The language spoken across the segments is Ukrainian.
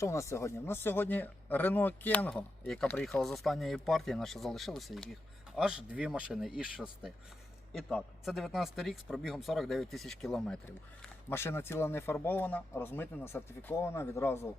Що у нас сьогодні? У нас сьогодні Renault Kengo, яка приїхала з останньої партії, наша залишилося їх аж дві машини із шести. І так, це 19 рік з пробігом 49 тисяч кілометрів. Машина ціла не фарбована, розмитнена, сертифікована. Відразу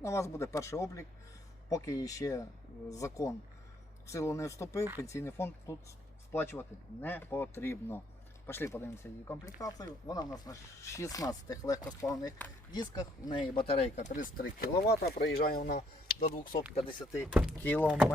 на вас буде перший облік, поки ще е, закон в силу не вступив, пенсійний фонд тут сплачувати не потрібно. Пішли подивимося її комплектацію. Вона у нас на 16 легкосплавних дисках. У неї батарейка 33 кВт, проїжджає вона до 250 км.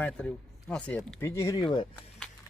У нас є підігріви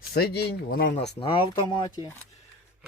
сидінь, вона у нас на автоматі,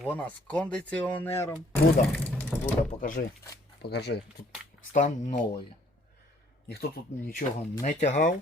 вона з кондиціонером. Буда, Буда, покажи, покажи. Тут стан нової. Ніхто тут нічого не тягав.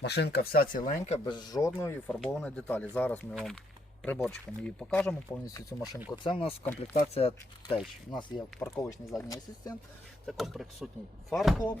Машинка вся ціленька, без жодної фарбованої деталі. Зараз ми вам приборчиком її покажемо повністю цю машинку. Це в нас комплектація теч. У нас є парковочний задній асистент, також присутній фаркоп.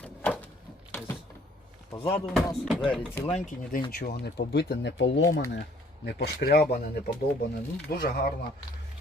Позаду у нас двері ціленькі, ніде нічого не побите, не поломане, не пошкрябане, не подобане. Ну, дуже гарна.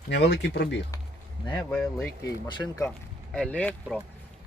Невеликий пробіг. Невеликий. Машинка електро,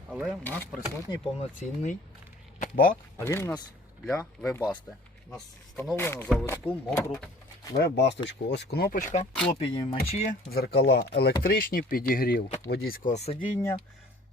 але в нас присутній повноцінний бак, а він у нас для вебасти. У нас встановлено заводську мокру вебасточку. Ось кнопочка, клопідіймачі, зеркала електричні, підігрів водійського сидіння,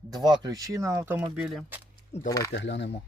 два ключі на автомобілі. Давайте глянемо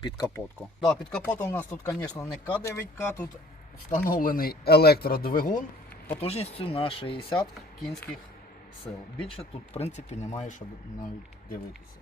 під капотку. Да, під капотом у нас тут, звісно, не К9К, тут встановлений електродвигун потужністю на 60 кінських сил. Більше тут, в принципі, немає що навіть дивитися.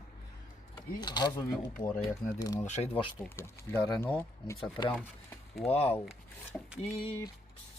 І газові упори, як не дивно, лише й два штуки. Для Рено ну, це прям вау. І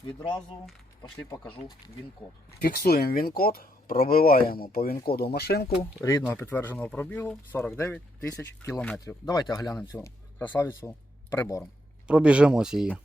відразу пішли покажу він-код. Фіксуємо він-код, пробиваємо по він-коду машинку рідного підтвердженого пробігу 49 тисяч кілометрів. Давайте оглянемо цю красавицю прибором. Пробіжимось її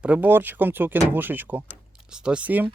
приборчиком цю кінгушечку. 107,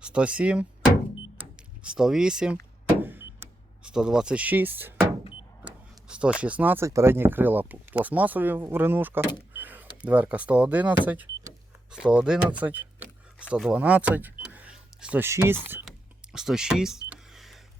107, 108, 126, 116, передні крила пластмасові в ренушках, дверка 111, 111, 112, 106, 106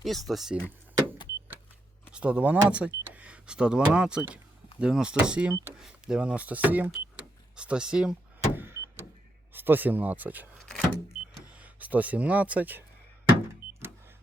і 107. 112, 112, 97, 97, 107, 117, 117,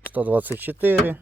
124,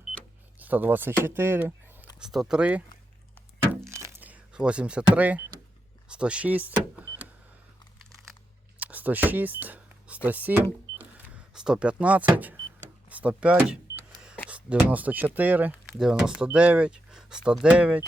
124, 103, 83, 106, 106, 107, 115, 105, 94, 99, 109,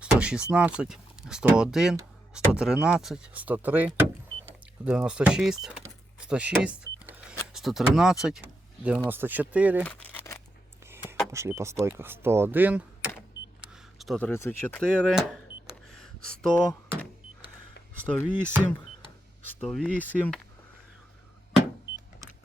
116, 101, 113, 103, 96, 106, 113, 94. Пошли по стойках. 101, 134, 100, 108, 108,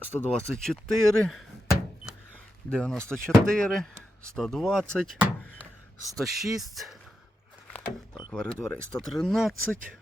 124, 94, 120, 106. Так, вари дверей 113.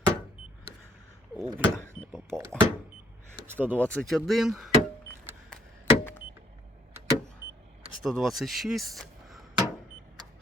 О, бля, не попало. 121. 126.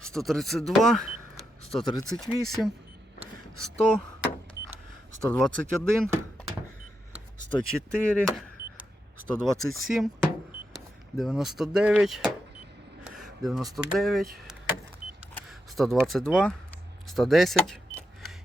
132. 138. 100. 121. 104. 127. 99. 99. 122. 110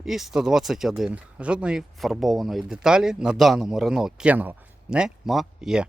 і 121. Жодної фарбованої деталі на даному Renault Kengo немає.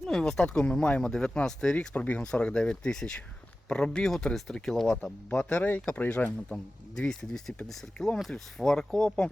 Ну і в остатку ми маємо 19 рік з пробігом 49 тисяч пробігу, 33 кВт батарейка. Проїжджаємо там 200-250 км з фаркопом,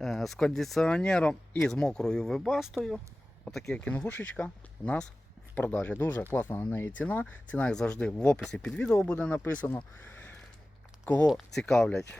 з кондиціонером і з мокрою вибастою. Отака кінгушечка у нас в продажі. Дуже класна на неї ціна. Ціна, як завжди, в описі під відео буде написано. Кого цікавлять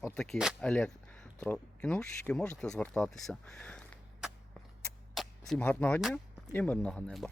отакі електрокінгушечки, можете звертатися. Всім гарного дня і мирного неба.